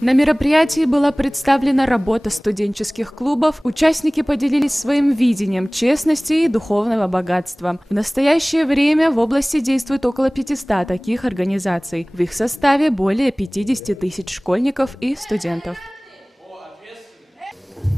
На мероприятии была представлена работа студенческих клубов, участники поделились своим видением честности и духовного богатства. В настоящее время в области действует около 500 таких организаций. В их составе более 50 тысяч школьников и студентов.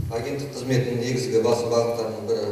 агенттік қызметінің негізгі басым бағыттарының бірі алдын алу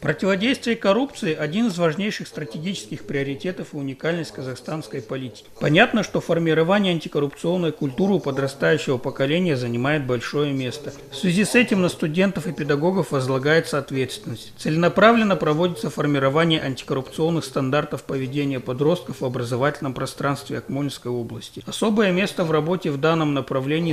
Противодействие коррупции – один из важнейших стратегических приоритетов и уникальность казахстанской политики. Понятно, что формирование антикоррупционной культуры у подрастающего поколения занимает большое место. В связи с этим на студентов и педагогов возлагается ответственность. Целенаправленно проводится формирование антикоррупционных стандартов поведения подростков в образовательном пространстве Акмольской области. Особое место в работе в данном направлении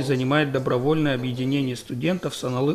занимает добровольное объединение студентов Саналы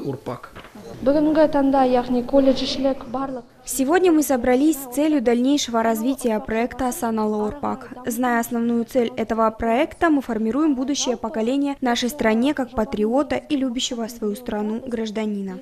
Урпак. бүгінгі таңда яғни колледжішілік барлық Сегодня мы собрались с целью дальнейшего развития проекта Санала Урпак. Зная основную цель этого проекта, мы формируем будущее поколение в нашей стране как патриота и любящего свою страну гражданина.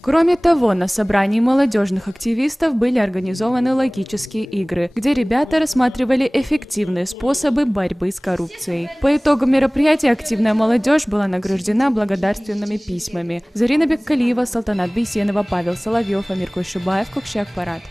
Кроме того, на собрании молодежных активистов были организованы логические игры, где ребята рассматривали эффективные способы борьбы с коррупцией. По итогам мероприятия активная молодежь была награждена благодарственными письмами. Зарина Беккалиева, Салтанат Бейсенова, Павел Соловьев, Амир Койшибаев, Кукшак Парад.